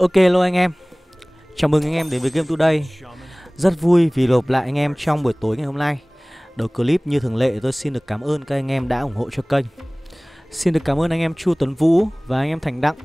Ok luôn anh em Chào mừng anh em đến với Game Today Rất vui vì lộp lại anh em trong buổi tối ngày hôm nay Đầu clip như thường lệ tôi xin được cảm ơn các anh em đã ủng hộ cho kênh Xin được cảm ơn anh em Chu Tuấn Vũ và anh em Thành Đặng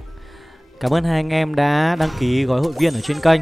Cảm ơn hai anh em đã đăng ký gói hội viên ở trên kênh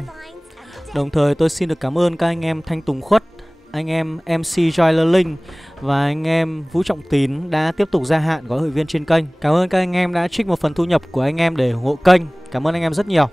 Đồng thời tôi xin được cảm ơn các anh em Thanh Tùng Khuất Anh em MC Joy Linh Và anh em Vũ Trọng Tín đã tiếp tục gia hạn gói hội viên trên kênh Cảm ơn các anh em đã trích một phần thu nhập của anh em để ủng hộ kênh Cảm ơn anh em rất nhiều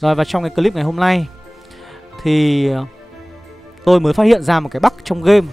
rồi và trong cái clip ngày hôm nay Thì ờ, tôi mới phát hiện ra một cái bug trong game.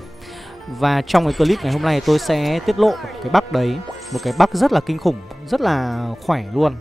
Và trong cái clip ngày hôm nay tôi sẽ tiết lộ cái bug đấy Một cái bug rất là kinh khủng, rất là khỏe luôn.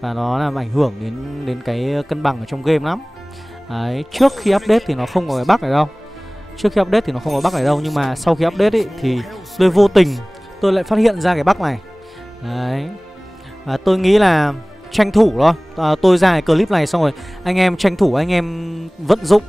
Và nó làm ảnh hưởng đến đến cái cân bằng ở trong game lắm. Đấy, trước khi update thì nó không có cái bug này đâu. Trước khi update thì nó không có bug này đâu Nhưng mà sau khi update ý, thì tôi vô tình tôi lại phát hiện ra cái bug này. Đấy. Và tôi nghĩ là tranh thủ thôi. À, Tôi ra cái clip này xong rồi Anh em tranh thủ anh em vận dụng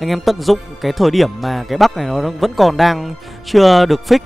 Anh em tận dụng cái thời điểm mà cái bắc này nó vẫn còn đang chưa được fix.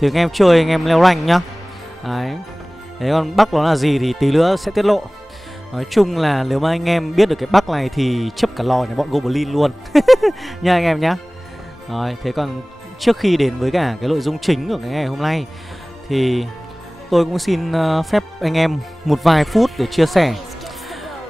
Thì anh em chơi anh em leo rank nhá. Đấy. Thế còn bắc nó là gì thì tí nữa sẽ tiết lộ. Nói chung là nếu mà anh em biết được cái bắc này thì chấp cả lò nhà bọn Goblin luôn. Nha anh em nhá. Rồi thế còn trước khi đến với cả cái nội dung chính của cái ngày hôm nay Thì tôi cũng xin ờ, phép anh em một vài phút để chia sẻ.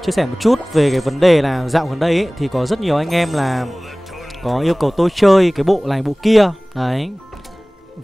Chia sẻ một chút về cái vấn đề là dạo gần đây ấy, thì có rất nhiều anh em là có yêu cầu tôi chơi cái bộ này bộ kia. Đấy.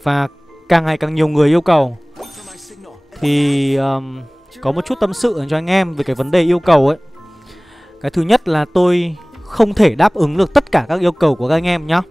Và càng ngày càng nhiều người yêu cầu. Thì um, có một chút tâm sự cho anh em về cái vấn đề yêu cầu ấy. Cái thứ nhất là tôi không thể đáp ứng được tất cả các yêu cầu của các anh em nhá.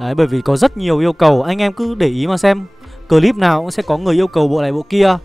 Đấy bởi vì có rất nhiều yêu cầu. Anh em cứ để ý mà xem. Clip nào cũng sẽ có người yêu cầu bộ này bộ kia.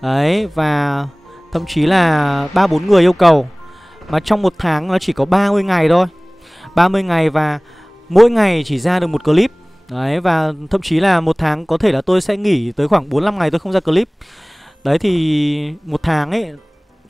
Đấy và thậm chí là ba bốn người yêu cầu. Mà trong một tháng nó chỉ có 30 ngày thôi. 30 ngày và mỗi ngày chỉ ra được một clip. Đấy và thậm chí là một tháng có thể là tôi sẽ nghỉ tới khoảng 4-5 ngày tôi không ra clip. Đấy thì một tháng ấy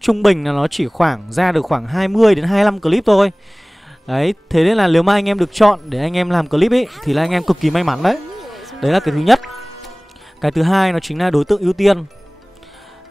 Trung bình là nó chỉ khoảng ra được khoảng 20 đến 25 clip thôi. Đấy, thế nên là nếu mà anh em được chọn để anh em làm clip ấy Thì là anh em cực kỳ may mắn đấy. Đấy là cái thứ nhất. Cái thứ hai nó chính là đối tượng ưu tiên.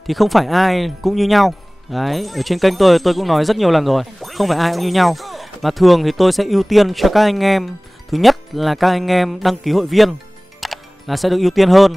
Thì không phải ai cũng như nhau. Đấy, ở trên kênh tôi tôi cũng nói rất nhiều lần rồi. Không phải ai cũng như nhau. Mà thường thì tôi sẽ ưu tiên cho các anh em. Thứ nhất là các anh em đăng ký hội viên Là sẽ được ưu tiên hơn.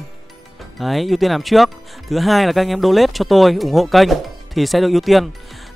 Đấy, ưu tiên làm trước. Thứ hai là các anh em donate cho tôi, ủng hộ kênh Thì sẽ được ưu tiên.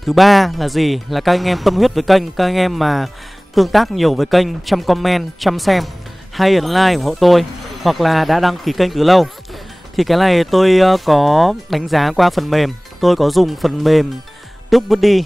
Thứ ba là gì? Là các anh em tâm huyết với kênh Các anh em mà tương tác nhiều với kênh Chăm comment, chăm xem Hay ấn like ủng hộ tôi Hoặc là đã đăng ký kênh từ lâu. Thì cái này tôi ờ, có đánh giá qua phần mềm. Tôi có dùng phần mềm TubeBuddy.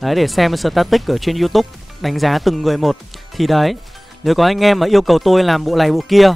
Đấy để xem static ở trên Youtube Đánh giá từng người một. Thì đấy Nếu có anh em mà yêu cầu tôi làm bộ này bộ kia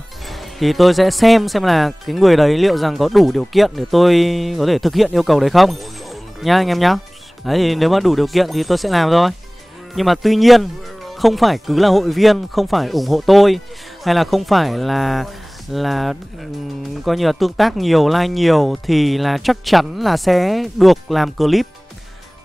thì tôi sẽ xem xem là cái người đấy liệu rằng có đủ điều kiện để tôi có thể thực hiện yêu cầu đấy không. Nhá anh em nhá. Đấy thì nếu mà đủ điều kiện thì tôi sẽ làm thôi. Nhưng mà tuy nhiên không phải cứ là hội viên, không phải ủng hộ tôi Hay là không phải là là um, coi như là tương tác nhiều, like nhiều Thì là chắc chắn là sẽ được làm clip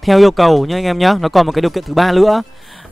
theo yêu cầu nha anh em nhá. Nó còn một cái điều kiện thứ ba nữa.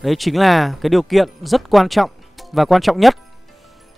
Đấy chính là cái điều kiện rất quan trọng và quan trọng nhất.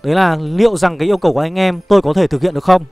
Đấy là liệu rằng cái yêu cầu của anh em tôi có thể thực hiện được không?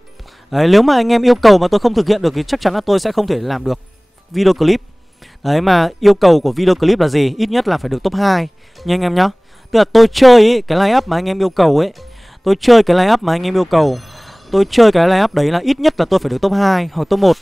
Đấy nếu mà anh em yêu cầu mà tôi không thực hiện được thì chắc chắn là tôi sẽ không thể làm được video clip. Đấy mà yêu cầu của video clip là gì? Ít nhất là phải được top 2 Nha anh em nhá. Tức là tôi chơi ý, cái line up mà anh em yêu cầu ấy Tôi chơi cái line up mà anh em yêu cầu. Tôi chơi cái line up đấy là ít nhất là tôi phải được top 2 hoặc top 1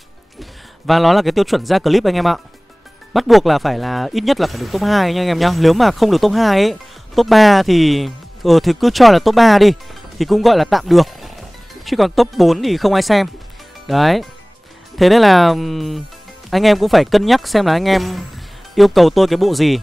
Và nó là cái tiêu chuẩn ra clip anh em ạ. Bắt buộc là phải là ít nhất là phải được top 2 nha anh em nhá. Nếu mà không được top 2 ấy, Top 3 thì Ừ thì cứ cho là top 3 đi, Thì cũng gọi là tạm được. Chứ còn top 4 thì không ai xem. Đấy. Thế nên là Anh em cũng phải cân nhắc xem là anh em Yêu cầu tôi cái bộ gì.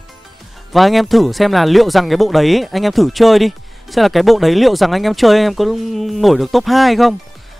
Và anh em thử xem là liệu rằng cái bộ đấy, Anh em thử chơi đi. Xem là cái bộ đấy liệu rằng anh em chơi anh em có nổi được top 2 không?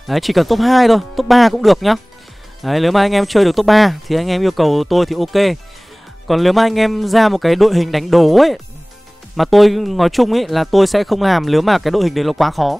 Đấy chỉ cần top 2 thôi Top 3 cũng được nhá. Đấy nếu mà anh em chơi được top 3 Thì anh em yêu cầu tôi thì ok. Còn nếu mà anh em ra một cái đội hình đánh đố ấy mà tôi nói chung ấy là tôi sẽ không làm nếu mà cái đội hình đấy nó quá khó.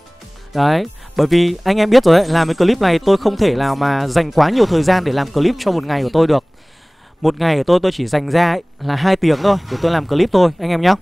Đấy Bởi vì anh em biết rồi đấy Làm cái clip này tôi không thể nào mà dành quá nhiều thời gian để làm clip cho một ngày của tôi được. Một ngày của tôi tôi chỉ dành ra ấy, là hai tiếng thôi để tôi làm clip thôi anh em nhá.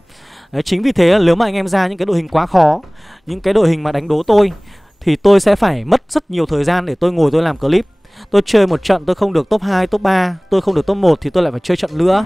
Đấy chính vì thế nếu mà anh em ra những cái đội hình quá khó Những cái đội hình mà đánh đố tôi Thì tôi sẽ phải mất rất nhiều thời gian để tôi ngồi tôi làm clip. Tôi chơi một trận tôi không được top 2, top 3 Tôi không được top 1 thì tôi lại phải chơi trận nữa.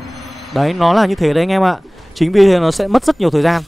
Đấy nó là như thế đấy anh em ạ. Chính vì thế nó sẽ mất rất nhiều thời gian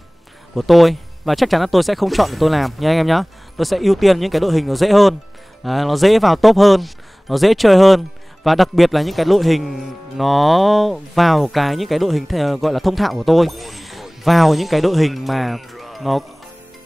của tôi. Và chắc chắn là tôi sẽ không chọn để tôi làm nha anh em nhá. Tôi sẽ ưu tiên những cái đội hình nó dễ hơn. Đấy, Nó dễ vào top hơn Nó dễ chơi hơn. Và đặc biệt là những cái đội hình nó vào cái những cái đội hình ờ, gọi là thông thạo của tôi. Vào những cái đội hình mà nó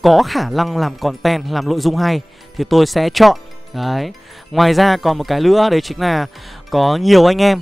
có khả năng làm content, làm nội dung hay Thì tôi sẽ chọn. Đấy. Ngoài ra còn một cái nữa đấy chính là Có nhiều anh em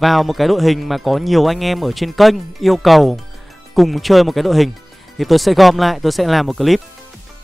Vào một cái đội hình mà có nhiều anh em ở trên kênh Yêu cầu cùng chơi một cái đội hình Thì tôi sẽ gom lại tôi sẽ làm một clip.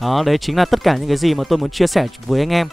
Đó đấy chính là tất cả những cái gì mà tôi muốn chia sẻ với anh em.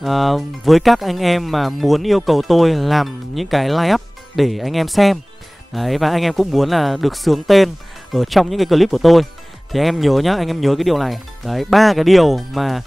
À, Với các anh em mà muốn yêu cầu tôi làm những cái live up để anh em xem. Đấy và anh em cũng muốn là được sướng tên ở trong những cái clip của tôi. Thì anh em nhớ nhá, anh em nhớ cái điều này. Đấy, ba cái điều mà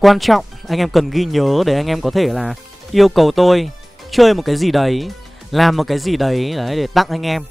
quan trọng anh em cần ghi nhớ để anh em có thể là yêu cầu tôi chơi một cái gì đấy làm một cái gì đấy đấy để tặng anh em.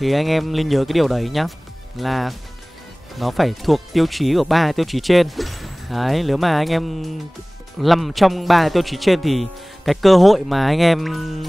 Thì anh em nên nhớ cái điều đấy nhá là nó phải thuộc tiêu chí của ba tiêu chí trên. Đấy nếu mà anh em nằm trong ba tiêu chí trên thì cái cơ hội mà anh em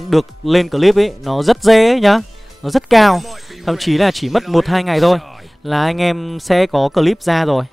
được lên clip ấy nó rất dễ nhá nó rất cao thậm chí là chỉ mất một hai ngày thôi. Là anh em sẽ có clip ra rồi.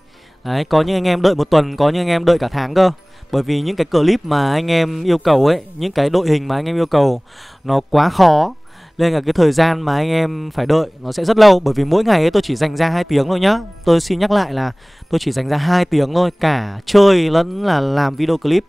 Đấy, có những anh em đợi một tuần, có những anh em đợi cả tháng cơ. Bởi vì những cái clip mà anh em yêu cầu ấy Những cái đội hình mà anh em yêu cầu Nó quá khó. Nên là cái thời gian mà anh em phải đợi Nó sẽ rất lâu. Bởi vì mỗi ngày ấy tôi chỉ dành ra hai tiếng thôi nhá. Tôi xin nhắc lại là tôi chỉ dành ra hai tiếng thôi Cả chơi lẫn là làm video clip.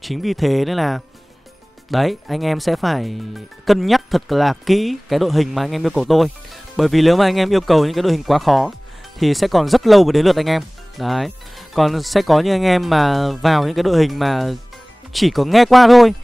Chính vì thế nên là Đấy, anh em sẽ phải cân nhắc thật là kỹ cái đội hình mà anh em yêu cầu tôi. Bởi vì nếu mà anh em yêu cầu những cái đội hình quá khó Thì sẽ còn rất lâu mới đến lượt anh em. Đấy Còn sẽ có những anh em mà vào những cái đội hình mà chỉ có nghe qua thôi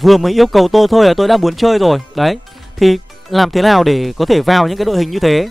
Vừa mới yêu cầu tôi thôi là tôi đã muốn chơi rồi. Đấy Thì làm thế nào để có thể vào những cái đội hình như thế?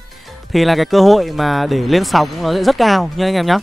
Thì là cái cơ hội mà để lên sóng nó sẽ rất cao nha anh em nhé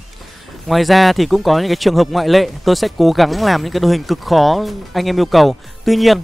Ngoài ra thì cũng có những cái trường hợp ngoại lệ, Tôi sẽ cố gắng làm những cái đội hình cực khó anh em yêu cầu. Tuy nhiên,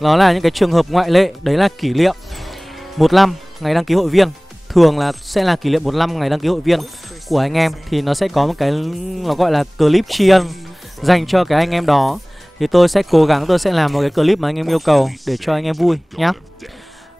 Nó là những cái trường hợp ngoại lệ, Đấy là kỷ niệm một năm ngày đăng ký hội viên. Thường là sẽ là kỷ niệm một năm ngày đăng ký hội viên của anh em, thì nó sẽ có một cái, nó gọi là clip tri ân dành cho cái anh em đó. Thì tôi sẽ cố gắng, tôi sẽ làm một cái clip mà anh em yêu cầu để cho anh em vui nhá.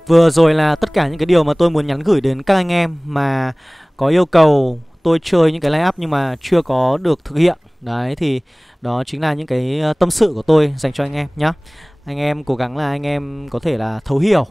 Vừa rồi là tất cả những cái điều mà tôi muốn nhắn gửi đến các anh em mà có yêu cầu tôi chơi những cái live up nhưng mà chưa có được thực hiện. Đấy, thì đó chính là những cái ờ, tâm sự của tôi dành cho anh em nhá. Anh em cố gắng là anh em có thể là thấu hiểu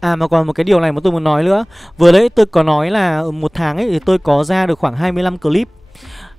À mà còn một cái điều này mà tôi muốn nói nữa Vừa đấy tôi có nói là ừ, một tháng ấy thì tôi có ra được khoảng 25 clip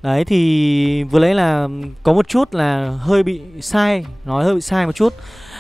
Đấy, thì vừa lấy là có một chút là hơi bị sai, Nói hơi bị sai một chút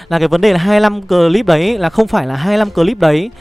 Là cái vấn đề là 25 clip đấy, là không phải là 25 clip đấy,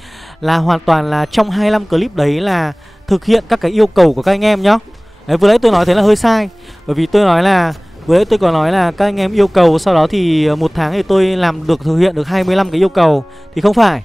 Là hoàn toàn là trong 25 clip đấy là thực hiện các cái yêu cầu của các anh em nhá Đấy vừa nãy tôi nói thế là hơi sai Bởi vì tôi nói là vừa nãy tôi còn nói là các anh em yêu cầu sau đó thì một tháng thì tôi làm được thực hiện được 25 cái yêu cầu Thì không phải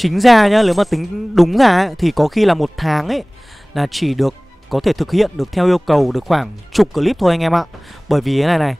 Chính ra nhá, nếu mà tính đúng ra ấy, thì có khi là một tháng ấy là chỉ được có thể thực hiện được theo yêu cầu được khoảng chục clip thôi anh em ạ. Bởi vì thế này này,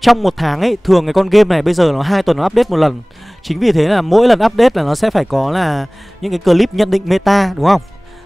trong một tháng ấy thường cái con game này bây giờ nó hai tuần nó update một lần. Chính vì thế là mỗi lần update là nó sẽ phải có là những cái clip nhận định meta đúng không?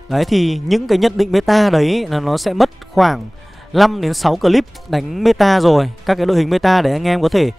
Đấy thì những cái nhận định meta đấy là nó sẽ mất khoảng 5 đến 6 clip đánh meta rồi, các cái đội hình meta để anh em có thể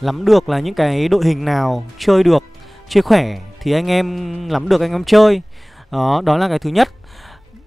nắm được là những cái đội hình nào chơi được, chơi khỏe thì anh em nắm được anh em chơi. Đó đó là cái thứ nhất.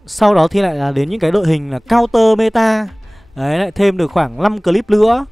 Sau đó thì lại là đến những cái đội hình là counter meta. Đấy lại thêm được khoảng 5 clip nữa.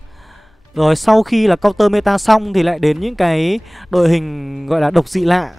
Rồi sau khi là counter meta xong thì lại đến những cái đội hình gọi là độc dị lạ.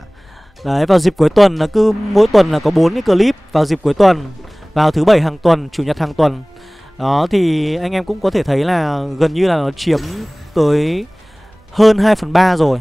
Đấy vào dịp cuối tuần là cứ mỗi tuần là có bốn cái clip vào dịp cuối tuần Vào thứ bảy hàng tuần, chủ nhật hàng tuần. Đó thì anh em cũng có thể thấy là gần như là nó chiếm tới hơn 2 phần 3 rồi.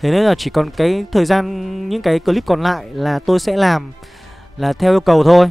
Thế nên là chỉ còn cái thời gian những cái clip còn lại là tôi sẽ làm là theo yêu cầu thôi.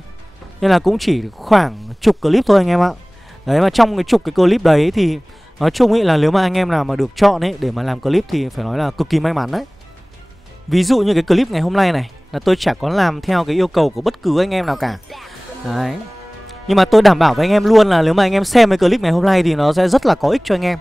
Nên là cũng chỉ khoảng chục clip thôi anh em ạ. Đấy mà trong cái chục cái clip đấy thì nói chung ấy là nếu mà anh em nào mà được chọn ấy để mà làm clip thì phải nói là cực kỳ may mắn đấy. Ví dụ như cái clip ngày hôm nay này, là tôi chả có làm theo cái yêu cầu của bất cứ anh em nào cả. Đấy. Nhưng mà tôi đảm bảo với anh em luôn là nếu mà anh em xem cái clip ngày hôm nay thì nó sẽ rất là có ích cho anh em.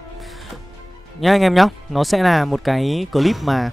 Nhá anh em nhá, Nó sẽ là một cái clip mà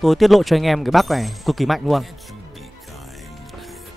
Tôi tiết lộ cho anh em cái bác này cực kỳ mạnh luôn.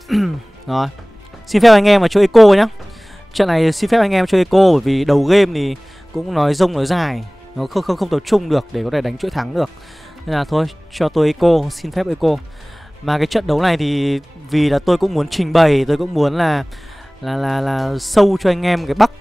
Rồi. Xin phép anh em mà chơi eco nhá. Trận này xin phép anh em chơi eco Bởi vì đầu game thì cũng nói rông nói dài, nó không không không tập trung được để có thể đánh chuỗi thắng được nên là thôi cho tôi eco xin phép eco. Mà cái trận đấu này thì vì là tôi cũng muốn trình bày tôi cũng muốn là là là là sâu cho anh em cái bắc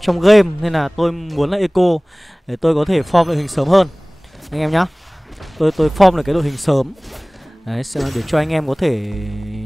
trong game nên là tôi muốn là eco để tôi có thể form đội hình sớm hơn. Anh em nhá tôi tôi form được cái đội hình sớm. Đấy để cho anh em có thể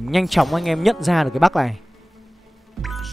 nhanh chóng anh em nhận ra được cái bắc này.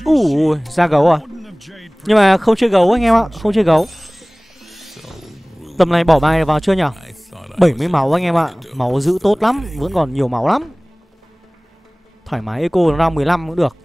Ui, ra gấu à? Nhưng mà không chơi gấu anh em ạ không chơi gấu. Tầm này bỏ bài vào chưa nhở? 70 máu anh em ạ. Máu giữ tốt lắm Vẫn còn nhiều máu lắm. Thoải mái eco nó ra 15 cũng được.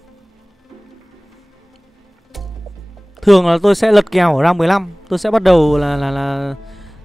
Thường là tôi sẽ lật kèo ở round 15 Tôi sẽ bắt đầu là là, là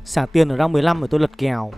xả tiền ở round 15 để tôi lật kèo.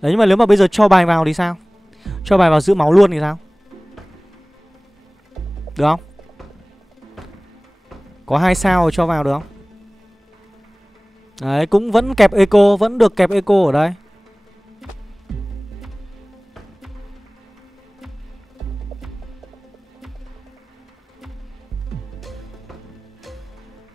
Đấy nhưng mà nếu mà bây giờ cho bài vào thì sao? Cho bài vào giữ máu luôn thì sao? Được không? Có hai sao cho vào được không? Đấy cũng vẫn kẹp eco Vẫn được kẹp eco ở đây.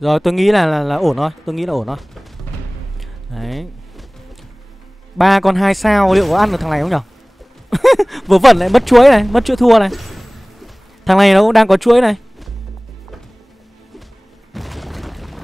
Rồi tôi nghĩ là, là là ổn thôi Tôi nghĩ là ổn thôi. Đấy. Ba con hai sao liệu có ăn được thằng này không nhở? Vừa vẩn lại mất chuối này Mất chuỗi thua này. Thằng này nó cũng đang có chuỗi này.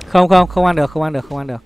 Không không không ăn được, không ăn được, không ăn được.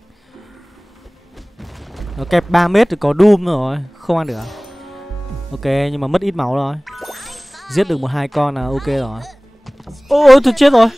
Nó kẹp 3 mét thì có Doom rồi, Không ăn được. Ok, nhưng mà mất ít máu rồi. Giết được một hai con là ok rồi. Ôi tôi chết rồi.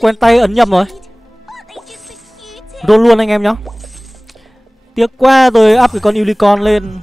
Quen tay ấn nhầm rồi. Roll luôn anh em nhá. Tiếc quá rồi up cái con unicorn lên.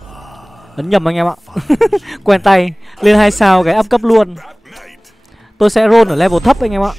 Ấn nhầm anh em ạ. Quen tay. Lên hai sao cái up cấp luôn. Tôi sẽ roll ở level thấp anh em ạ.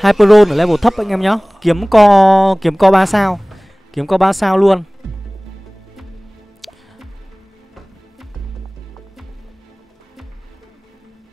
Hyperon ở level thấp anh em nhá. Kiếm co kiếm co 3 sao. Kiếm co 3 sao luôn.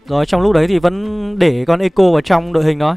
Rồi, trong lúc đấy thì vẫn để con Eco vào trong đội hình thôi.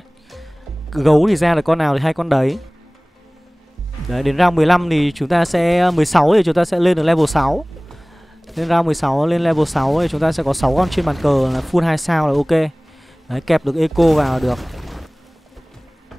Gấu thì ra là con nào thì hai con đấy. Đấy, đến round 15 thì chúng ta sẽ 16 thì chúng ta sẽ lên được level 6 Lên round 16 lên level 6 thì chúng ta sẽ có 6 con trên bàn cờ là full 2 sao là ok. Đấy, kẹp được eco vào được.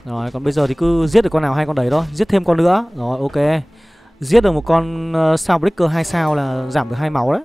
Rồi còn bây giờ thì cứ giết được con nào hai con đấy thôi. Giết thêm con nữa. Rồi ok. Giết được một con uh, sao breaker 2 sao là giảm được hai máu đấy.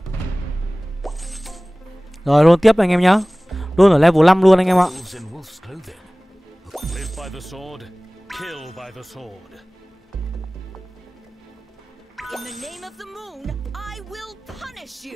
Rồi roll tiếp anh em nhá. Roll ở level 5 luôn anh em ạ.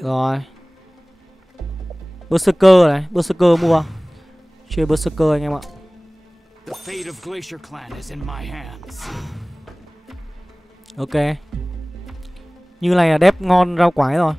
Rồi. Berserker này. Berserker mua. Chơi Berserker anh em ạ. The fate of Glacier Clan is in my hands. Ok. Như này là đép ngon rau quái rồi.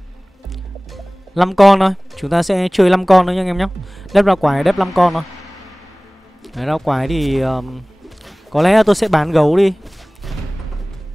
5 con thôi. Chúng ta sẽ chơi 5 con nữa nha anh em nhé. Đép rau quái đép 5 con thôi. Đấy, rau quái thì um, Có lẽ là tôi sẽ bán gấu đi.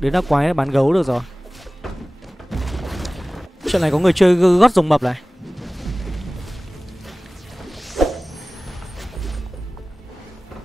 Đến rau quái bán gấu được rồi. Chuyện này có người chơi gót rồng mập này.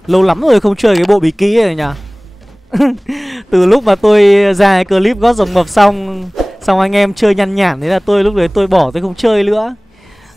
Lâu lắm rồi không chơi cái bộ bí kỹ này nhỉ? Từ lúc mà tôi ra cái clip gót rồng mập xong Xong anh em chơi nhăn nhản Thế là tôi lúc đấy tôi bỏ tôi không chơi nữa.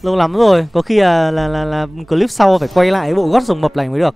Lâu lắm rồi Có khi là, là, là, là clip sau phải quay lại cái bộ gót rồng mập này mới được.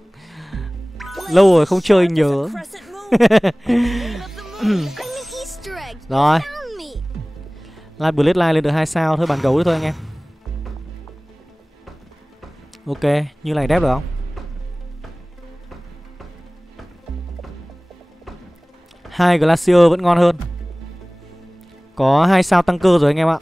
Lâu rồi không chơi nhớ. Rồi. Light Blade Light lên được hai sao thôi bàn gấu thôi anh em. Ok Như này đép được không? Hai Glacier vẫn ngon hơn. Có hai sao tăng cơ rồi anh em ạ.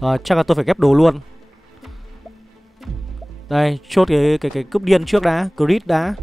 Rồi, chắc là tôi phải ghép đồ luôn. Đây, chốt cái cái cái cướp điên trước đã Crit đã.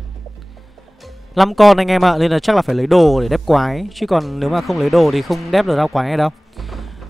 5 con anh em ạ, Nên là chắc là phải lấy đồ để đép quái. Chứ còn nếu mà không lấy đồ thì không đép được ra quái này đâu.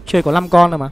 Chơi có 5 con rồi mà.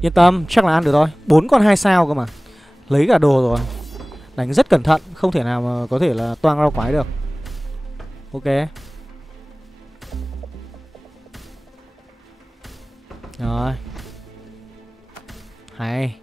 Yên tâm, chắc là ăn được thôi. Bốn con hai sao cơ mà. Lấy cả đồ rồi. Đánh rất cẩn thận, không thể nào mà có thể là toang rau quái được. Ok. Rồi. Hay.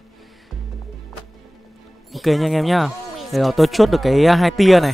Ok nha anh em nhá. Đây rồi tôi chốt được cái à, hai tia này.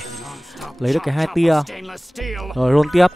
Lấy được cái hai tia. Rồi roll tiếp.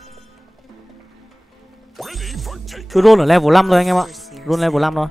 Tôi roll ở level 5 thôi anh em ạ. Roll level 5 thôi.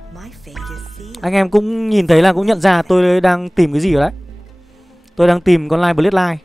Anh em cũng nhìn thấy là cũng nhận ra tôi đang tìm cái gì rồi đấy. Tôi đang tìm con Live Blade Line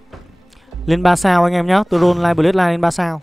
Lên 3 sao anh em nhá Tôi roll Live Blade Line lên 3 sao.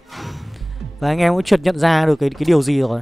Và anh em cũng chợt nhận ra được cái cái điều gì rồi.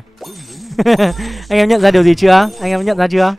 Anh em nhận ra điều gì chưa? Anh em nhận ra chưa?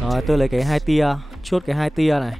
Rồi tôi lấy cái hai tia Chốt cái hai tia này.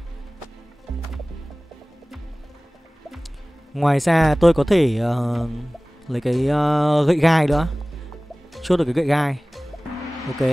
Ngoài ra tôi có thể uh, lấy cái uh, gậy gai nữa. Chốt được cái gậy gai Ok.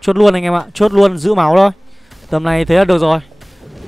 Chốt luôn anh em ạ, Chốt luôn, giữ máu thôi. Tầm này thế là được rồi.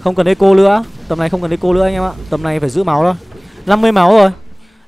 Không cần eco nữa. Tầm này không cần eco nữa anh em ạ. Tầm này phải giữ máu thôi. 50 máu rồi.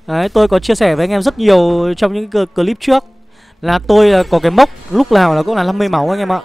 Đấy, tôi có chia sẻ với anh em rất nhiều trong những clip trước. Là tôi à, có cái mốc lúc nào là cũng là 50 máu anh em ạ.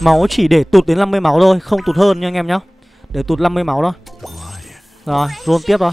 Máu chỉ để tụt đến 50 máu thôi, Không tụt hơn nha anh em nhá. Để tụt 50 máu thôi. Rồi roll tiếp thôi.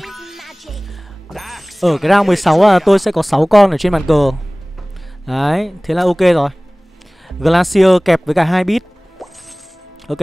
Ở cái round 16 là tôi sẽ có 6 con ở trên bàn cờ. Đấy, thế là ok rồi. Glacier kẹp với cả hai bit Ok.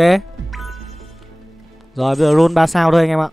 Rồi bây giờ roll 3 sao thôi anh em ạ.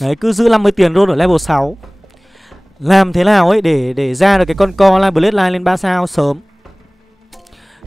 Đấy cứ giữ 50 tiền roll ở level 6 Làm thế nào ấy để để ra được cái con co Line Blade Line lên 3 sao sớm?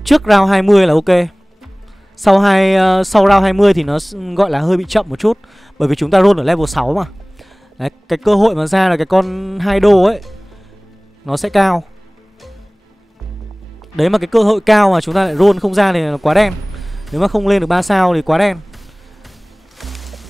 Trước round 20 là ok. Sau hai uh, sau round 20 thì nó gọi là hơi bị chậm một chút. Bởi vì chúng ta roll ở level 6 mà. Đấy, cái cơ hội mà ra là cái con hai đô ấy nó sẽ cao. Đấy mà cái cơ hội cao mà chúng ta lại roll không ra thì là quá đen. Nếu mà không lên được 3 sao thì quá đen.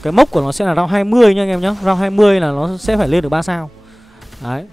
Cái mốc của nó sẽ là round 20 nha anh em nhé Round 20 là nó sẽ phải lên được 3 sao. Đấy.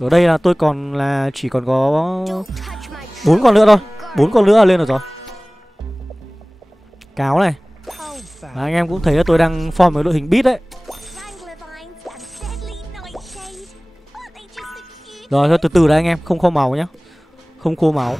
Ở đây là tôi còn là chỉ còn có bốn con nữa thôi. Bốn con nữa là lên được rồi. Cáo này. Và anh em cũng thấy là tôi đang form một đội hình beat đấy. Rồi, thôi từ từ đấy anh em, Không khô máu nhá. Không khô máu.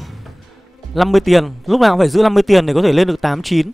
50 tiền. Lúc nào cũng phải giữ 50 tiền để có thể lên được 8 9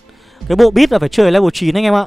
Cái bộ beat là phải chơi level 9 anh em ạ.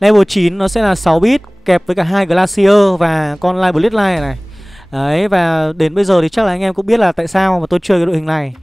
Level 9 nó sẽ là 6 bit Kẹp với cả hai Glacier và con Live Blitz Line này. Đấy, và đến bây giờ thì chắc là anh em cũng biết là tại sao mà tôi chơi cái đội hình này.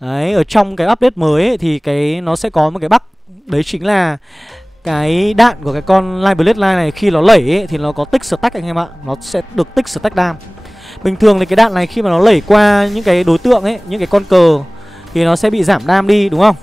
Đấy ở trong cái update mới ấy, thì cái nó sẽ có một cái bug. Đấy chính là cái đạn của cái con light Blade Line này khi nó lẩy ấy, thì nó có tích stack anh em ạ. Nó sẽ được tích stack đam Bình thường thì cái đạn này khi mà nó lẩy qua những cái đối tượng ấy Những cái con cờ Thì nó sẽ bị giảm đam đi đúng không?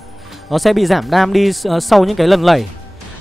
Nó sẽ bị giảm đam đi uh, sau những cái lần lẩy.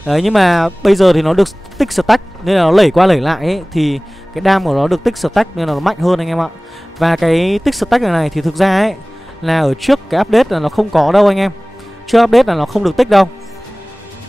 Đấy nhưng mà bây giờ thì nó được tích stack Nên là nó lẩy qua lẩy lại ấy Thì cái đam của nó được tích stack nên là nó mạnh hơn anh em ạ. Và cái tích stack này, này thì thực ra ấy là ở trước cái update là nó không có đâu anh em. Trước update là nó không được tích đâu.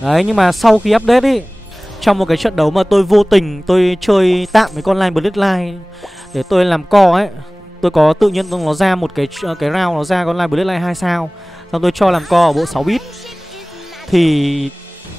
Đấy nhưng mà sau khi update ý Trong một cái trận đấu mà tôi vô tình tôi chơi tạm với con line Bloodline để tôi làm co ấy Tôi có tự nhiên nó ra một cái ờ, cái round nó ra con line Bloodline 2 sao Xong tôi cho làm co ở bộ 6 bit. Thì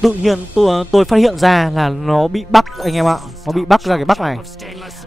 tự nhiên tôi, tôi phát hiện ra là nó bị bắt anh em ạ Nó bị bắt ra cái bắt này.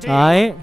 Đấy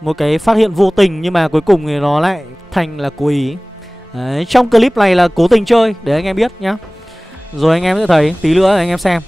Một cái phát hiện vô tình nhưng mà cuối cùng thì nó lại thành là quỳ Đấy, trong clip này là cố tình chơi để anh em biết nhá. Rồi anh em sẽ thấy tí nữa anh em xem.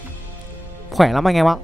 Khỏe lắm anh em ạ.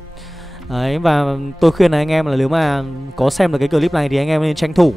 Đấy và tôi khuyên là anh em là nếu mà có xem được cái clip này thì anh em nên tranh thủ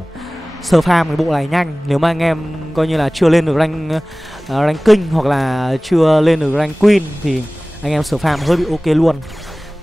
sơ farm cái bộ này nhanh. Nếu mà anh em coi như là chưa lên được rank uh, rank king hoặc là chưa lên được rank queen thì anh em sơ farm hơi bị ok luôn.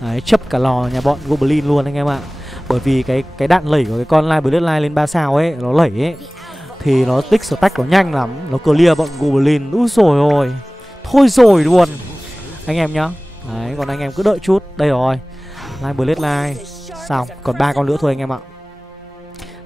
Đấy, chấp cả lò nhà bọn Goblin luôn anh em ạ. Bởi vì cái cái đạn lẩy của cái con Live Bloodline lên 3 sao ấy, nó lẩy ấy. Thì nó tích stack nó nhanh lắm, nó clear bọn Goblin. Úi rồi ôi. Thôi rồi luôn. Anh em nhá. Đấy, còn anh em cứ đợi chút. Đây rồi. Live Blade Line. Xong, còn ba con nữa thôi anh em ạ.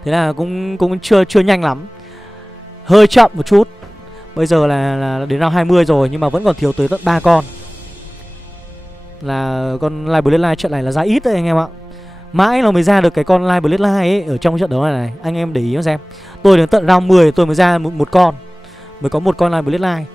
Thế là cũng cũng chưa chưa nhanh lắm. Hơi chậm một chút. Bây giờ là, là đến round 20 rồi Nhưng mà vẫn còn thiếu tới tận ba con. Là con Live Blade Line trận này là ra ít đấy anh em ạ. Mãi nó mới ra được cái con Live Blade Line ấy Ở trong trận đấu này này. Anh em để ý xem. Tôi đến tận round 10 tôi mới ra một, một con. Mới có một con Live Blade Line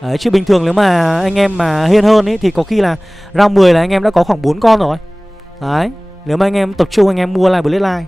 Đấy, chứ bình thường nếu mà anh em mà hiên hơn ấy Thì có khi là round 10 là anh em đã có khoảng 4 con rồi. Đấy Nếu mà anh em tập trung anh em mua lại Bloodline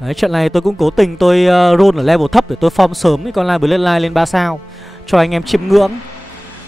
Đấy trận này tôi cũng cố tình tôi uh, roll ở level thấp để tôi form sớm cái con Live Bloodline lên 3 sao Cho anh em chiêm ngưỡng.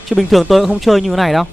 Chứ bình thường tôi cũng không chơi như thế này đâu.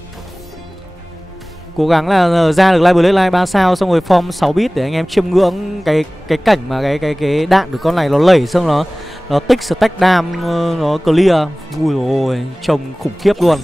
Cố gắng là ờ, ra được Live Bloodline 3 sao xong rồi form 6 bit để anh em chiêm ngưỡng cái cái cảnh mà cái cái cái đạn của con này nó lẩy xong nó nó tích stack dam ờ, nó clear. Ui rồi trông khủng khiếp luôn.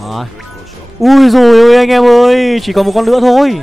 Rồi. Ui rồi ôi anh em ơi Chỉ còn một con nữa thôi.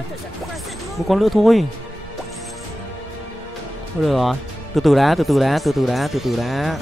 Một con nữa thôi. Thôi được rồi. Từ từ đã, từ từ đã, từ từ đã, từ từ đã.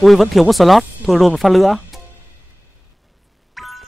Ui vẫn thiếu một slot. Thôi roll một phát nữa.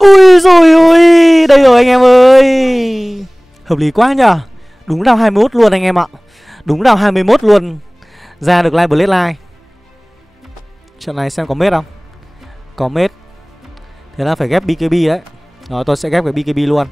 Ui, rồi, ui. Đây rồi, anh em ơi. Hợp lý quá nhở Đúng đào 21 luôn anh em ạ. Đúng đào 21 luôn. Ra được Live Blade Line. Trận này xem có mết không? Có mết. Thế là phải ghép BKB đấy. Rồi tôi sẽ ghép cái BKB luôn.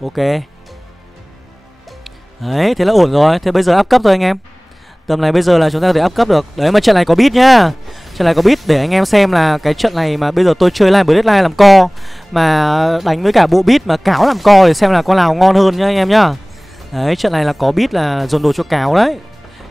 Ok. Đấy, thế là ổn rồi. Thế bây giờ áp cấp thôi anh em. Tầm này bây giờ là chúng ta có thể áp cấp được. Đấy, mà trận này có bit nhá. Trận này có bit để anh em xem là cái trận này mà bây giờ tôi chơi Line Blade làm co Mà đánh với cả bộ bit mà cáo làm co thì xem là con nào ngon hơn nhá anh em nhá Đấy trận này là có bit là dồn đồ cho cáo đấy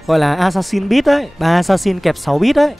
Gọi là Assassin bit đấy ba Assassin kẹp 6 bit đấy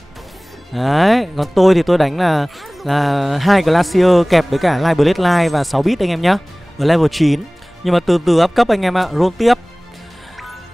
Đấy, còn tôi thì tôi đánh là là hai Glacier kẹp với cả Live Blade Line và 6 bit anh em nhá. Ở level 9. Nhưng mà từ từ up cấp anh em ạ, roll tiếp.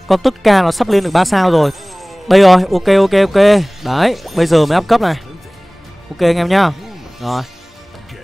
Con tất ca nó sắp lên được 3 sao rồi. Đây rồi, ok ok ok. Đấy, bây giờ mới áp cấp này. Ok anh em nhá. Rồi.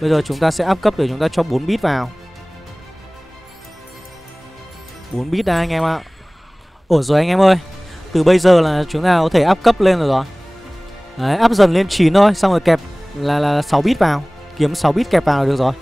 Bây giờ chúng ta sẽ áp cấp để chúng ta cho 4 bit vào. 4 bit ra anh em ạ. Ổn rồi anh em ơi. Từ bây giờ là chúng ta có thể áp cấp lên rồi rồi. Đấy, áp dần lên 9 thôi, xong rồi kẹp là là 6 bit vào. Kiếm 6 bit kẹp vào là được rồi.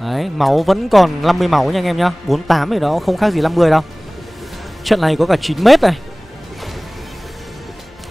Đấy, máu vẫn còn 50 máu nha anh em nhá. 48 thì đó không khác gì 50 đâu. Trận này có cả 9 mét này.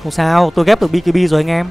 Không sao, tôi ghép được BKB rồi anh em.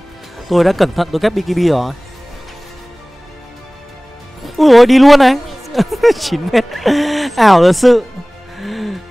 Tôi đã cẩn thận tôi ghép BKB rồi. Ui ôi đi luôn này. 9 mét. Ảo thật sự.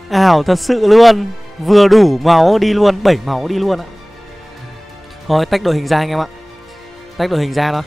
Ảo thật sự luôn. Vừa đủ máu đi luôn, 7 máu đi luôn ạ. Thôi tách đội hình ra anh em ạ Tách đội hình ra đó.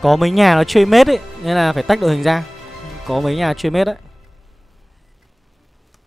Có mấy nhà nó chơi mết ấy Nên là phải tách đội hình ra Có mấy nhà chơi mết đấy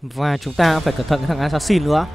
Và chúng ta phải cẩn thận cái thằng Assassin nữa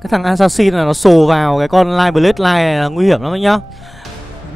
cái thằng Assassin là nó sồ vào cái con Live Blade Line này là nguy hiểm lắm đấy nhá.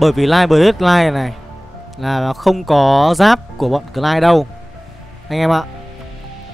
Bởi vì Live Blade Line này Là nó không có giáp của bọn Clyde đâu. Anh em ạ.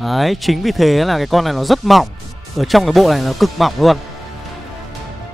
Đấy, chính vì thế là cái con này nó rất mỏng. Ở trong cái bộ này nó cực mỏng luôn.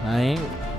Đấy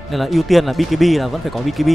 nên là ưu tiên là BKB là vẫn phải có BKB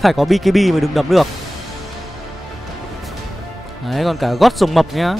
phải có BKB mới đừng đấm được. Đấy còn cả gót rồng mập nhá.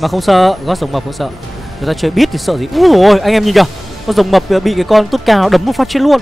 Mà không sợ gót rồng mập không sợ người ta chơi bit thì sợ gì? Úi rồi anh em nhìn kìa. Con rồng mập bị cái con tốt cao đấm một phát chết luôn.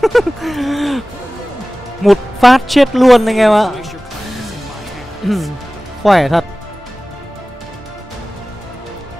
Một phát chết luôn anh em ạ. Khỏe thật.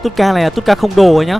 Tút ca này là tút ca không đồ ấy nhá.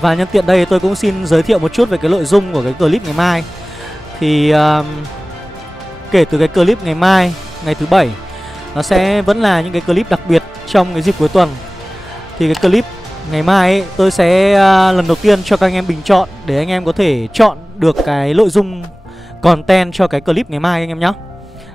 Và nhân tiện đây tôi cũng xin giới thiệu một chút về cái nội dung của cái clip ngày mai. Thì uh, kể từ cái clip ngày mai, ngày thứ bảy nó sẽ vẫn là những cái clip đặc biệt trong cái dịp cuối tuần. Thì cái clip ngày mai ấy, tôi sẽ uh, lần đầu tiên cho các anh em bình chọn Để anh em có thể chọn được cái nội dung content cho cái clip ngày mai anh em nhé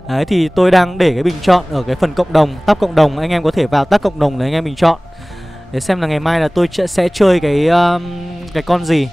Đấy thì tôi đang để cái bình chọn ở cái phần cộng đồng Tab cộng đồng anh em có thể vào tab cộng đồng để anh em bình chọn. Để xem là ngày mai là tôi sẽ chơi cái um, cái con gì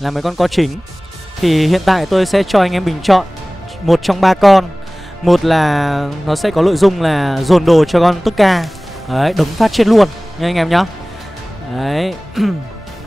Là mấy con có chính. Thì hiện tại tôi sẽ cho anh em bình chọn Một trong ba con. Một là nó sẽ có nội dung là dồn đồ cho con tức ca. Đấy, đấm phát chết luôn, nha anh em nhá. Đấy,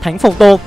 Thánh phòng tôm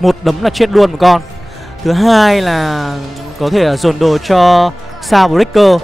Một đấm là chết luôn một con. Thứ hai là có thể là dồn đồ cho sao breaker.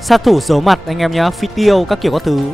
Sát thủ giấu mặt, anh em nhá, phi tiêu, các kiểu các thứ.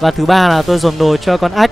Và thứ ba là tôi dồn đồ cho con ách.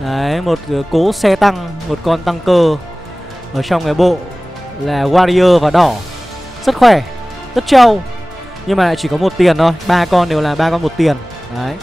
Đấy, một ờ, cố xe tăng, một con tăng cơ. Ở trong cái bộ là warrior và đỏ. Rất khỏe rất trâu nhưng mà lại chỉ có một tiền thôi ba con đều là ba con một tiền. Đấy.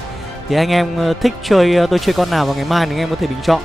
Thì anh em ờ, thích chơi ờ, tôi chơi con nào vào ngày mai thì anh em có thể bình chọn.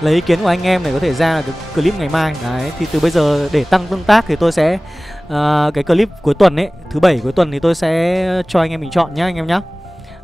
Lấy ý kiến của anh em để có thể ra là cái clip ngày mai. Đấy thì từ bây giờ để tăng tương tác thì tôi sẽ uh, cái clip cuối tuần ấy thứ bảy cuối tuần thì tôi sẽ cho anh em mình chọn nhá anh em nhá.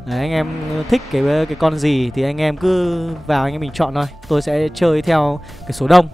Đấy, anh em thích cái cái con gì thì anh em cứ vào anh em mình chọn thôi. Tôi sẽ chơi theo cái số đông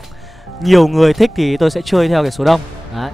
nhiều người thích thì tôi sẽ chơi theo cái số đông. Đấy.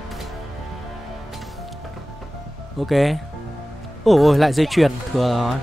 Ok. Ôi lại dây chuyền thừa rồi.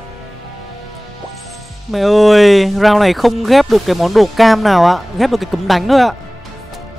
Mẹ ơi, round này không ghép được cái món đồ cam nào ạ. Ghép được cái cấm đánh thôi ạ.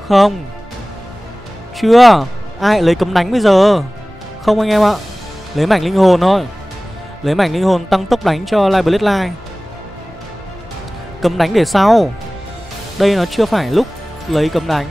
Không. Chưa. Ai lấy cấm đánh bây giờ? Không anh em ạ. Lấy mảnh linh hồn thôi. Lấy mảnh linh hồn tăng tốc đánh cho Live Blade Line. Cấm đánh để sau. Đây nó chưa phải lúc lấy cấm đánh.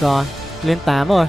Rồi, lên 8 rồi.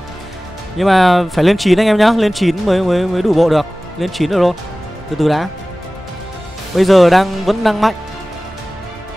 Nhưng mà phải lên 9 anh em nhá Lên 9 mới mới mới đủ bộ được. Lên 9 rồi luôn Từ từ đã. Bây giờ đang vẫn đang mạnh.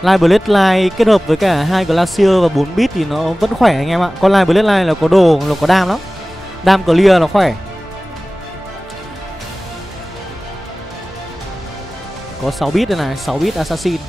Live Blade Line kết hợp với cả hai Glacier và 4 bit thì nó vẫn khỏe anh em ạ. Con Live Blade Line là có đồ, nó có đam lắm. Đam clear nó khỏe. Có 6 bit đây này, 6 bit assassin.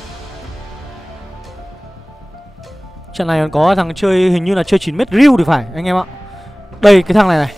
Trận này còn có thằng chơi hình như là chơi 9 mét riu thì phải anh em ạ. Đây cái thằng này này.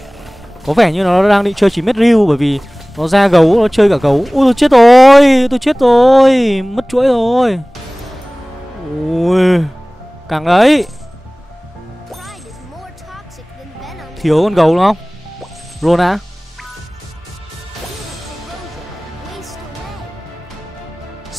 Có vẻ như nó đang định chơi 9 mét riu bởi vì nó ra gấu, nó chơi cả gấu. Ui tôi chết rồi, tôi chết rồi, mất chuỗi rồi. Ui Càng đấy Thiếu con gấu đúng không Rona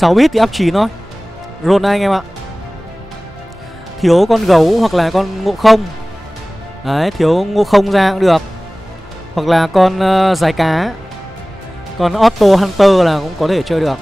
6 bit thì up 9 thôi. Rona anh em ạ. Thiếu con gấu hoặc là con ngộ không. Đấy thiếu ngộ không ra cũng được. Hoặc là con ờ, uh, giải cá. Con Otto Hunter là cũng có thể chơi được.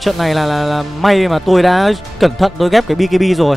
Trận này là, là là may mà tôi đã cẩn thận tôi ghép cái BKB rồi.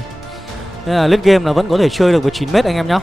Nên là late game là vẫn có thể chơi được với 9m anh em nhá.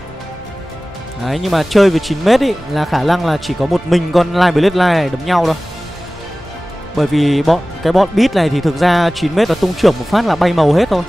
Đấy nhưng mà chơi với 9m ý là khả năng là chỉ có một mình con Line Blade Line này đấm nhau thôi Bởi vì bọn cái bọn beat này thì thực ra 9m là tung trưởng một phát là bay màu hết thôi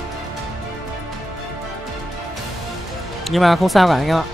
Nhưng mà không sao cả anh em ạ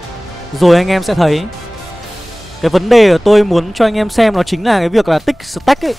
Rồi anh em sẽ thấy Cái vấn đề của tôi muốn cho anh em xem nó chính là cái việc là tích stack ấy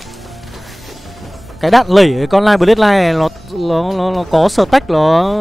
cái đạn lẩy cái con Line Blade Line này nó nó nó, nó có stack nó,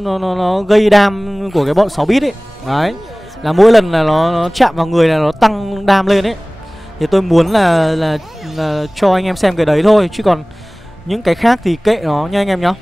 nó nó nó gây đam của cái bọn 6 bit ấy. Đấy. Là mỗi lần là nó, nó chạm vào người là nó tăng đam lên ấy. Thì tôi muốn là, là là cho anh em xem cái đấy thôi chứ còn những cái khác thì kệ nó nha anh em nhá.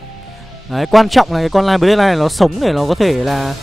Đấy, quan trọng là cái con Line Blade này nó sống để nó có thể là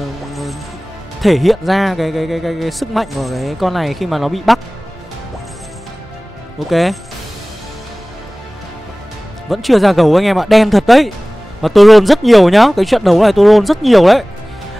uh, thể hiện ra cái cái, cái cái cái sức mạnh của cái con này khi mà nó bị bắt. Ok. Vẫn chưa ra gấu anh em ạ Đen thật đấy Mà tôi roll rất nhiều nhá Cái trận đấu này tôi roll rất nhiều đấy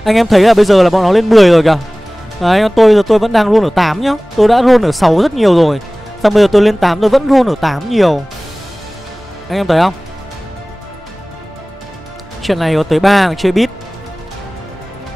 anh em thấy là bây giờ là bọn nó lên 10 rồi kìa. Đấy tôi giờ tôi vẫn đang roll ở 8 nhá. Tôi đã roll ở 6 rất nhiều rồi. Xong bây giờ tôi lên 8 tôi vẫn roll ở 8 nhiều. Anh em thấy không? Chuyện này có tới 3 thằng chơi bit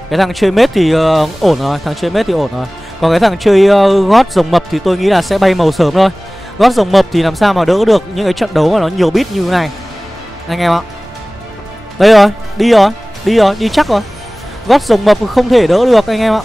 Cái thằng chơi mết thì uh, ổn rồi Thằng chơi mết thì ổn rồi. Còn cái thằng chơi uh, gót rồng mập thì tôi nghĩ là sẽ bay màu sớm thôi. Gót rồng mập thì làm sao mà đỡ được những cái trận đấu mà nó nhiều bit như thế này. Anh em ạ. Đây rồi đi rồi đi rồi đi chắc rồi gót rồng mập không thể đỡ được anh em ạ.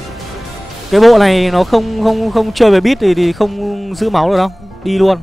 Cái bộ này nó không không không chơi về bit thì thì không giữ máu được đâu. Đi luôn.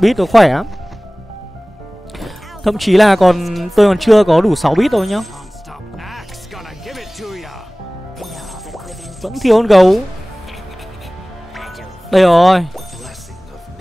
Bit nó khỏe lắm. Thậm chí là còn, tôi còn chưa có đủ 6 bit thôi nhá. Vẫn thiếu con gấu. Đây rồi.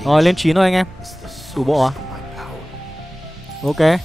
Rồi, lên 9 thôi anh em. Đủ bộ à? Ok.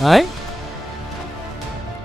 Đấy.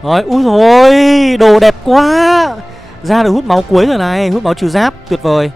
Rồi, úi rồi Đồ đẹp quá. Ra được hút máu cuối rồi này, Hút máu trừ giáp, Tuyệt vời.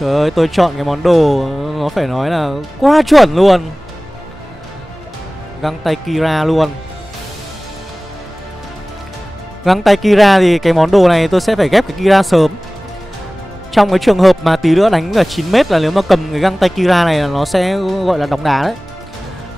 Trời ơi, tôi chọn cái món đồ, Nó phải nói là quá chuẩn luôn. Găng tay Kira luôn. Găng tay Kira thì cái món đồ này tôi sẽ phải ghép cái Kira sớm. Trong cái trường hợp mà tí nữa đánh cả 9m là nếu mà cầm cái găng tay Kira này là nó sẽ, gọi là đóng đá đấy.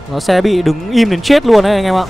Nó sẽ bị đứng im đến chết luôn đấy, anh em ạ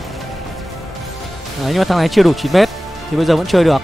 đấy, Nhưng mà thằng này chưa đủ 9m Thì bây giờ vẫn chơi được.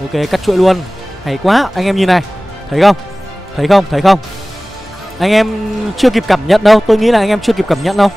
Ok cắt chuỗi luôn. Hay quá anh em nhìn này. Thấy không? Thấy không? Thấy không? Anh em chưa kịp cảm nhận đâu Tôi nghĩ là anh em chưa kịp cảm nhận đâu.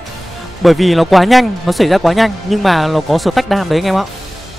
Bởi vì nó quá nhanh Nó xảy ra quá nhanh Nhưng mà nó có stack đam đấy anh em ạ.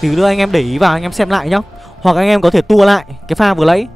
Tí nữa anh em để ý vào anh em xem lại nhá. Hoặc anh em có thể tua lại cái pha vừa lấy.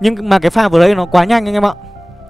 Nhưng mà cái pha vừa lấy nó quá nhanh anh em ạ.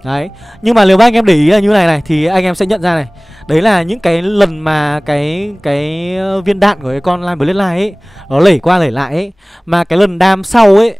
Đấy, Nhưng mà nếu mà anh em để ý là như này này, Thì anh em sẽ nhận ra này. Đấy là những cái lần mà cái cái ờ, viên đạn của cái con Lime Blade Line ấy, Nó lẩy qua lẩy lại ấy. Mà cái lần đam sau ấy,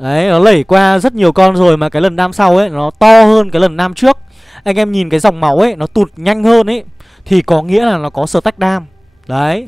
Đấy, nó lẩy qua rất nhiều con rồi Mà cái lần đam sau ấy, nó to hơn cái lần đam trước. Anh em nhìn cái dòng máu ấy, Nó tụt nhanh hơn ấy, Thì có nghĩa là nó có stack đam. Đấy,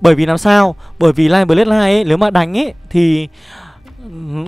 Bởi vì làm sao? Bởi vì Line Blade 2 ấy, Nếu mà đánh ấy, Thì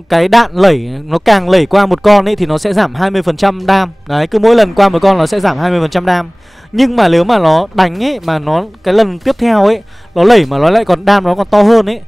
cái đạn lẩy nó càng lẩy qua một con ấy thì nó sẽ giảm 20% đam. Đấy, cứ mỗi lần qua một con nó sẽ giảm 20% đam. Nhưng mà nếu mà nó đánh ấy mà nó cái lần tiếp theo ấy nó lẩy mà nó lại còn đam nó còn to hơn ấy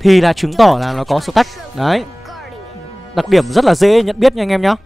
thì là chứng tỏ là nó có stack. Đấy. Đặc điểm rất là dễ nhận biết nha anh em nhá.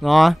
Rồi.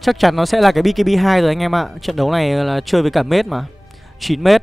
Chắc chắn nó sẽ là cái BKB2 rồi anh em ạ Trận đấu này là chơi với cả mét mà 9 mét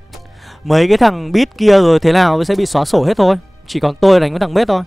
Mấy cái thằng bit kia rồi thế nào sẽ bị xóa sổ hết thôi chỉ còn tôi đánh với thằng mét thôi.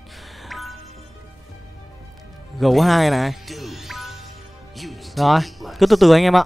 Gấu hai này. Rồi, Cứ từ từ anh em ạ.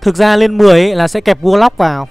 Thực ra lên 10 ấy là sẽ kẹp Warlock vào.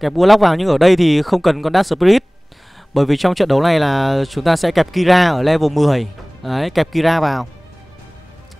Kẹp Warlock vào nhưng ở đây thì không cần con Dark Spirit. Bởi vì trong trận đấu này là chúng ta sẽ kẹp Kira ở level 10 Đấy, kẹp Kira vào.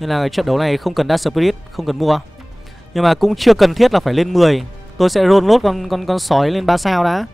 Nên là cái trận đấu này không cần Dark Spirit, Không cần mua. Nhưng mà cũng chưa cần thiết là phải lên 10 Tôi sẽ roll lốt con con con sói lên 3 sao đã.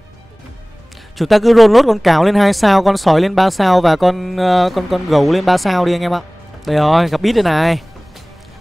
Chúng ta cứ roll lốt con cáo lên 2 sao Con sói lên 3 sao Và con uh, con con gấu lên 3 sao đi anh em ạ. Đây rồi gặp bit đây này.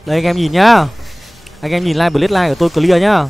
Đây anh em nhìn nhá. Anh em nhìn like blitz like của tôi clear nhá.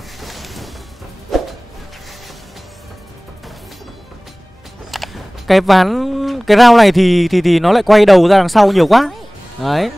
Cái ván Cái rau này thì thì thì nó lại quay đầu ra đằng sau nhiều quá. Đấy.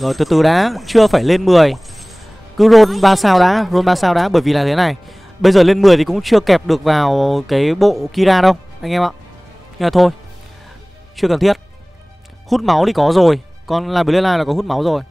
Rồi từ từ đã Chưa phải lên 10 cứ roll 3 sao đã, Roll 3 sao đã, Bởi vì là thế này. Bây giờ lên 10 thì cũng chưa kẹp được vào cái bộ Kira đâu, Anh em ạ. Nhưng mà thôi, Chưa cần thiết. Hút máu thì có rồi, Con Live là có hút máu rồi.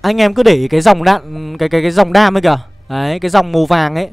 Anh em cứ để cái dòng đạn, Cái cái cái dòng đam ấy kìa. Đấy, cái dòng màu vàng ấy,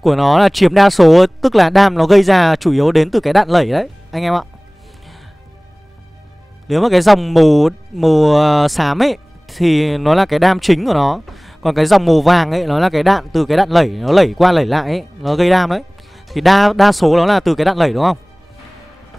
Của nó là chiếm đa số, Tức là đam nó gây ra chủ yếu đến từ cái đạn lẩy đấy, Anh em ạ. Nếu mà cái dòng màu màu ờ, xám ấy thì nó là cái đam chính của nó. Còn cái dòng màu vàng ấy nó là cái đạn từ cái đạn lẩy nó lẩy qua lẩy lại ấy, nó gây đam đấy. Thì đa đa số nó là từ cái đạn lẩy đúng không?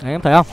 Đấy em thấy không?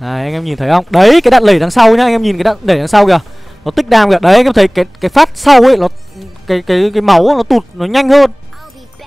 Đấy anh em nhìn thấy không? Đấy cái đạn lẩy đằng sau nhá, anh em nhìn cái đạn lẩy đằng sau kìa. Nó tích đam kìa. Đấy anh em thấy cái cái phát sau ấy nó cái cái cái máu nó tụt nó nhanh hơn.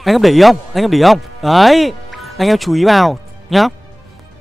Anh em để ý không? Anh em để ý không? Đấy. Anh em chú ý vào nhá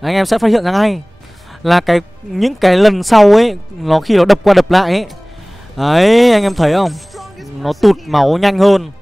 anh em sẽ phát hiện ra ngay là cái những cái lần sau ấy nó khi nó đập qua đập lại ấy. Đấy anh em thấy không? Nó tụt máu nhanh hơn.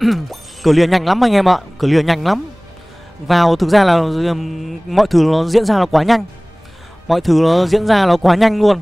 Cửa lìa nhanh lắm anh em ạ cửa lìa nhanh lắm. Vào thực ra là um, mọi thứ nó diễn ra nó quá nhanh. Mọi thứ nó diễn ra nó quá nhanh luôn.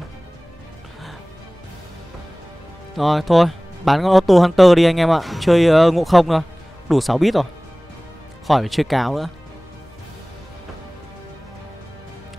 Rồi thôi bán con auto hunter đi anh em ạ. Chơi uh, ngộ không thôi. Đủ 6 bit rồi. Khỏi phải chơi cáo nữa.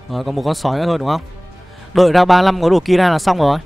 Rồi còn một con sói nữa thôi đúng không? Đợi ra 35 có đồ Kira là xong rồi.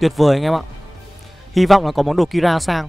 Tuyệt vời anh em ạ. Hy vọng là có món đồ Kira sang.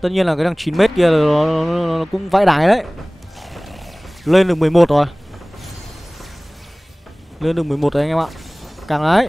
Tất nhiên là cái thằng 9m kia nó, nó, nó, nó cũng vãi đái đấy. Lên được 11 rồi. Lên được 11 rồi anh em ạ. Càng đấy.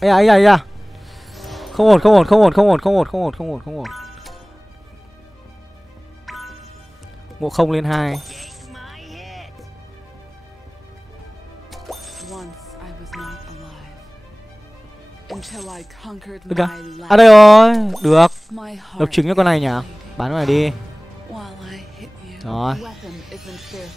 Ây da, ây da, ây da. Không ổn, không ổn, không ổn, không ổn, không ổn, không ổn, không ổn, không ổn. Ngộ không lên hai. Được kìa À đây rồi. Được. Độc trứng cho con này nhỉ? Bán con này đi. Rồi.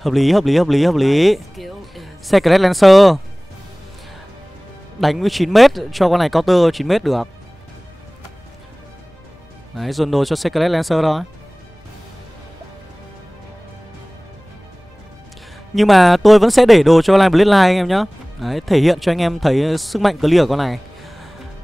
Hợp lý hợp lý hợp lý hợp lý. Secret Lancer. Đánh với 9m cho con này counter 9m được. Đấy dồn đồ cho Secret Lancer thôi Nhưng mà tôi vẫn sẽ để đồ cho Line Blade Line anh em nhá. Đấy, thể hiện cho anh em thấy sức mạnh clear của con này.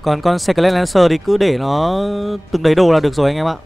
Còn con Secret Lancer thì cứ để nó từng đấy đồ là được rồi anh em ạ.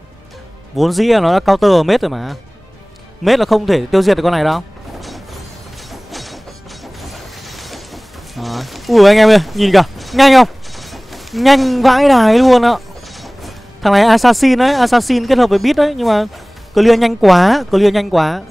Vốn dĩ là nó đã counter ở mết rồi mà. Mết là không thể tiêu diệt được con này đâu. Đấy. Ui anh em ơi, nhìn kìa, nhanh không? Nhanh vãi đài luôn ạ. Thằng này Assassin đấy, Assassin kết hợp với Beat đấy Nhưng mà clear nhanh quá, clear nhanh quá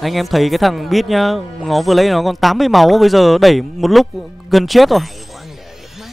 anh em thấy cái thằng Beat nhá, Nó vừa lấy nó còn 80 máu, Bây giờ đẩy một lúc gần chết rồi.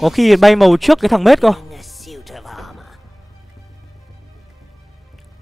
Có khi bay màu trước cái thằng Mết cơ.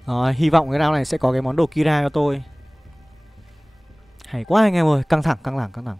Rồi, hy vọng cái round này sẽ có cái món đồ Kira cho tôi. Hay quá anh em ơi, Căng thẳng căng thẳng căng thẳng.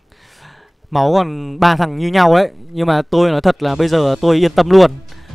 Máu còn ba thằng như nhau đấy, Nhưng mà tôi nói thật là bây giờ tôi yên tâm luôn.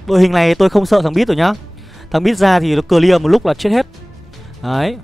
Đội hình này tôi không sợ thằng Beat rồi nhá. Thằng Beat ra thì nó clear một lúc là chết hết. Đấy.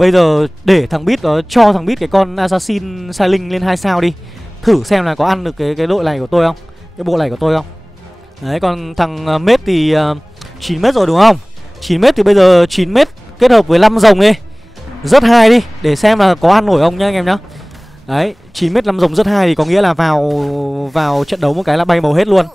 Bây giờ để thằng Bit nó ờ, cho thằng Bit cái con Assassin Sai Linh lên 2 sao đi. Thử xem là có ăn được cái cái đội này của tôi không? Cái bộ này của tôi không? Đấy còn thằng ờ, uh, Mết thì ờ, uh, 9 mét rồi đúng không? 9 mét thì bây giờ 9 mét kết hợp với 5 rồng đi. Rất hay đi Để xem là có ăn nổi không nhá anh em nhá. Đấy 9 mét 5 rồng rất hay thì có nghĩa là vào vào trận đấu một cái là bay màu hết luôn.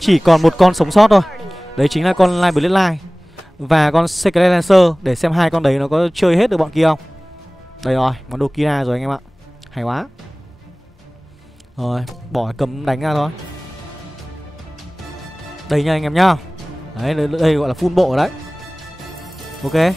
Chỉ còn một con sống sót thôi. Đấy chính là con Live Bloodline và con Secret Lancer Để xem hai con đấy nó có chơi hết được bọn kia không? Đây rồi món đồ Kira rồi anh em ạ. Hay quá. Rồi bỏ cấm đánh ra thôi. Đây nha anh em nhá. Đấy đây, đây gọi là full bộ đấy. Ok.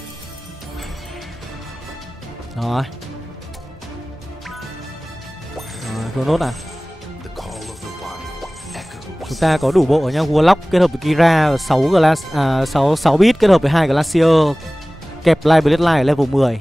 Rồi. Rồi nốt à Chúng ta có đủ bộ nhá Warlock kết hợp với Kira 6 Glass à 6 6 bit kết hợp với hai Glacier kẹp Light Blade Light ở level 10.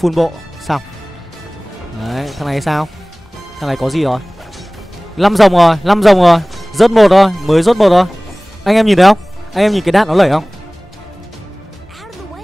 Full bộ xong. Đấy, thằng này sao? Thằng này có gì rồi? 5 rồng rồi, 5 rồng rồi. Rớt một thôi mới rớt một thôi Anh em nhìn thấy không? Anh em nhìn cái đạn nó lẩy không?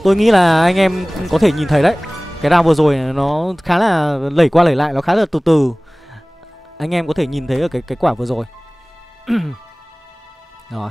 Tôi nghĩ là anh em có thể nhìn thấy đấy. Cái round vừa rồi nó khá là lẩy qua lẩy lại, nó khá là từ từ. Anh em có thể nhìn thấy ở cái cái quả vừa rồi. rồi.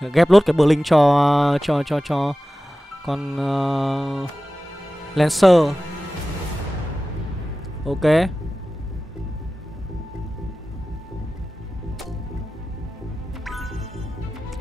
Ghép lốt cái bờ linh cho cho cho cho con uh, lancer. Ok.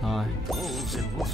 Rồi.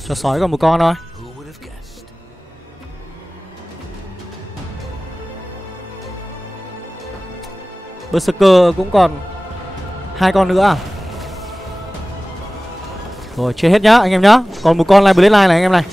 Cho sói còn một con thôi. Berserker cũng còn hai con nữa à? Rồi chết hết nhá, anh em nhá. Còn một con live blade line này, anh em này.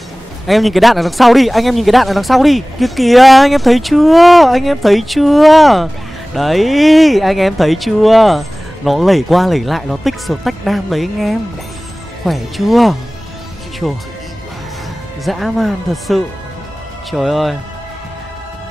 Anh em nhìn cái đạn ở đằng sau đi. Anh em nhìn cái đạn ở đằng sau đi. Kìa kìa, anh em thấy chưa? Anh em thấy chưa? Đấy, anh em thấy chưa? Nó lẩy qua lẩy lại, nó tích số tách đam đấy, anh em. Khỏe chưa? Trời dã man thật sự. Trời ơi.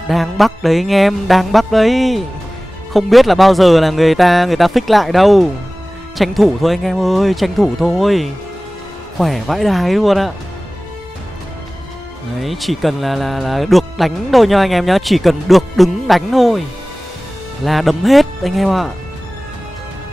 Đang bắt đấy, anh em. Đang bắt đấy. Không biết là bao giờ là người ta người ta fix lại đâu. Tranh thủ thôi, anh em ơi. Tranh thủ thôi khỏe vãi đái luôn ạ. Đấy, chỉ cần là là là được đánh thôi nha anh em nhá, chỉ cần được đứng đánh thôi là đấm hết anh em ạ.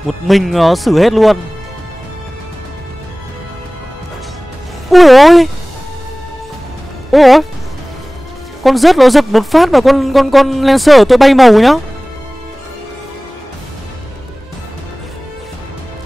Một mình nó xử hết luôn. Ui ôi! Ôi ôi! Con rớt nó giật một phát và con con con lancer tôi bay màu nhá.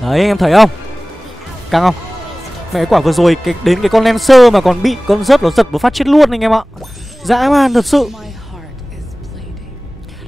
Đấy, anh em thấy không? Căng không? Mẹ, quả vừa rồi cái, đến cái con Lancer mà còn bị con rớt nó giật một phát chết luôn anh em ạ. Dã man thật sự.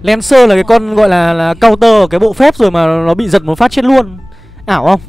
Lancer là cái con gọi là là counter cái bộ phép rồi mà nó bị giật một phát chết luôn. Ảo không?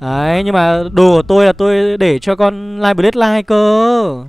Đấy, nhưng mà đồ của tôi là tôi để cho con Live Blade Live cơ.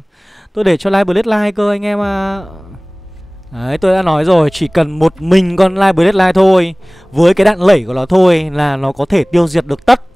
Tôi để cho Live Blade Live cơ anh em ạ. À. Đấy, tôi đã nói rồi, Chỉ cần một mình con Live Blade Live thôi. Với cái đạn lẩy của nó thôi Là nó có thể tiêu diệt được tất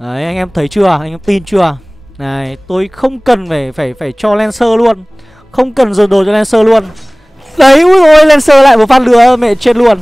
Đấy, anh em thấy chưa? Anh em tin chưa? Này, tôi không cần phải phải phải cho Lancer luôn. Không cần dồn đồ cho Lancer luôn. Đấy, ui ôi, Lancer lại một phát lửa, mẹ chết luôn.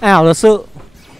Ảo, thật sự.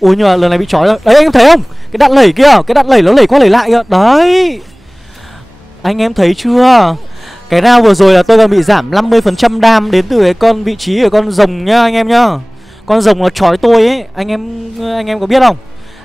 Ui, nhưng mà lần này bị trói rồi. Đấy, anh em thấy không? Cái đạn lẩy kia, Cái đạn lẩy nó lẩy qua lẩy lại kìa. Đấy. Anh em thấy chưa? Cái nào vừa rồi là tôi còn bị giảm 50% đam Đến từ cái con vị trí của con rồng nhá anh em nhá. Con rồng nó trói tôi ấy. Anh em anh em có biết không?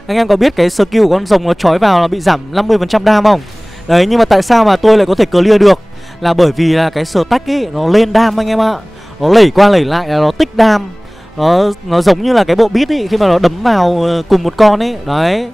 Anh em có biết cái skill của con rồng nó trói vào nó bị giảm 50% đam không? Đấy nhưng mà tại sao mà tôi lại có thể clear được? Là bởi vì là cái sờ tách ấy nó lên đam anh em ạ. Nó lẩy qua lẩy lại là nó tích đam. Nó nó giống như là cái bộ bit ấy Khi mà nó đấm vào ờ, cùng một con ấy. Đấy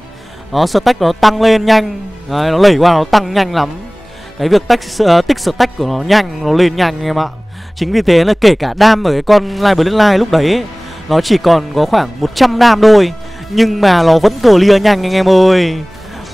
Nó sờ tách nó tăng lên nhanh. Đấy nó lẩy qua nó tăng nhanh lắm. Cái việc tách uh, tích sờ tách của nó nhanh Nó lên nhanh anh em ạ. Chính vì thế là kể cả đam ở cái con Live Bloodline lúc đấy ấy, Nó chỉ còn có khoảng 100 đam thôi nhưng mà nó vẫn clear nhanh anh em ơi.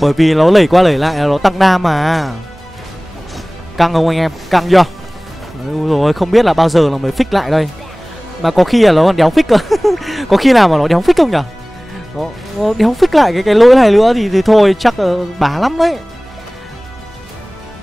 Bởi vì nó lẩy qua lẩy lại là nó tăng đam mà. Căng không anh em? Căng chưa? Đấy, rồi không biết là bao giờ nó mới fix lại đây. Mà có khi là nó còn đéo fix cơ. Có khi nào mà nó đéo fix không nhở? Nó, nó đéo fix lại cái cái lỗi này nữa thì, thì thôi chắc là bá lắm đấy.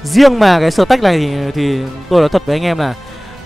Riêng mà cái tách này thì, thì tôi nói thật với anh em là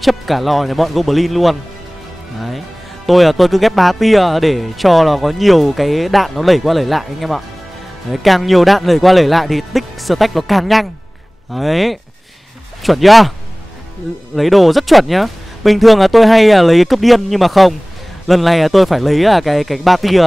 Chấp cả lò nhà bọn Goblin luôn. Đấy tôi là tôi cứ ghép ba tia để cho nó có nhiều cái đạn nó lẩy qua lẩy lại anh em ạ. Đấy, càng nhiều đạn lẩy qua lẩy lại thì tích stack nó càng nhanh. Đấy chuẩn chưa? Lấy đồ rất chuẩn nhá. Bình thường là tôi hay là lấy cướp điên nhưng mà không. Lần này là tôi phải lấy là cái cái ba tia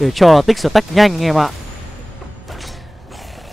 để cho tích stack nhanh anh em ạ.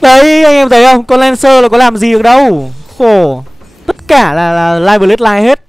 Đấy anh em thấy không? Con lancer là có làm gì được đâu. Khổ. Tất cả là là live blade live hết.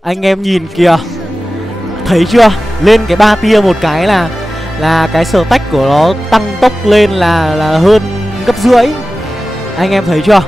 Anh em nhìn kìa thấy chưa? Lên cái ba tia một cái là là cái sờ tách của nó tăng tốc lên là là hơn gấp rưỡi. Anh em thấy chưa?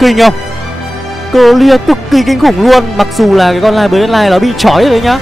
Kinh không? Clear cực kỳ kinh khủng luôn. Mặc dù là cái con lai bới lai nó bị trói rồi đấy nhá.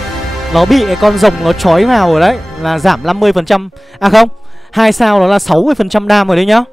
Nó bị cái con rồng nó trói vào rồi đấy, là giảm 50% à không, hai sao nó là 60% đam rồi đấy nhá.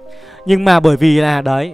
Nhưng mà bởi vì là, đấy,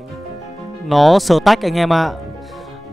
nó sờ tách anh em ạ à.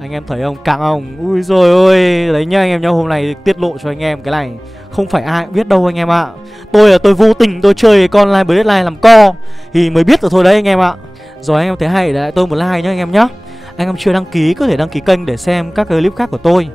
Anh em thấy không? Càng không? Ui rồi ôi! Đấy nhá anh em nhá Hôm nay tiết lộ cho anh em cái này. Không phải ai cũng biết đâu anh em ạ. Tôi là tôi vô tình tôi chơi con live bloodline làm co. Thì mới biết được thôi đấy anh em ạ. Rồi anh em thấy hay đấy tôi một like nhá anh em nhá. Anh em chưa đăng ký có thể đăng ký kênh để xem các clip khác của tôi.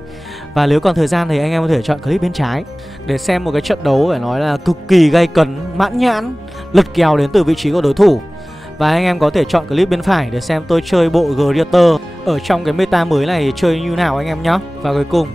Và nếu còn thời gian thì anh em có thể chọn clip bên trái. Để xem một cái trận đấu phải nói là cực kỳ gay cấn, mãn nhãn Lật kèo đến từ vị trí của đối thủ. Và anh em có thể chọn clip bên phải để xem tôi chơi bộ Greater Ở trong cái meta mới này chơi như nào anh em nhá. Và cuối cùng